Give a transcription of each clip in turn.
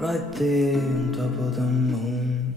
Right there on top of the moon,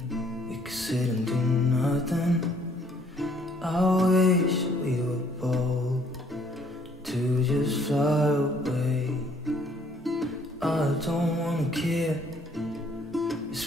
we could sit and do nothing. I wish we were bold to just fly away. I don't wanna care.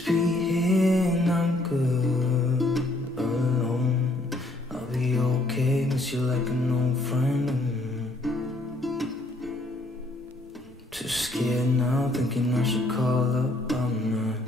And I'm good alone. I'll be okay, miss you like an old friend. Too scared now, thinking I should call up. I'm not.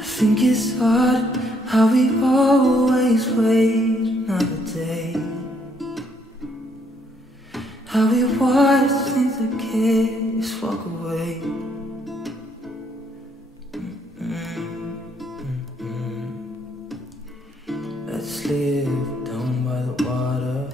I think it's hard how we always wait another day. How we watch things that kids walk away. Live down by the water,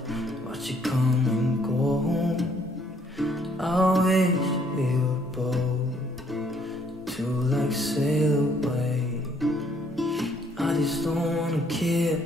watch it come and go home. I wish we were both to like sail away. I just don't wanna care.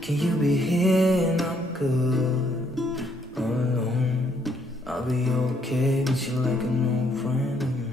Can you be here and I'm good alone? I'll be okay, miss you like an old friend.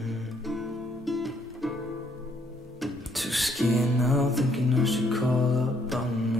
skiing now, thinking I should call up on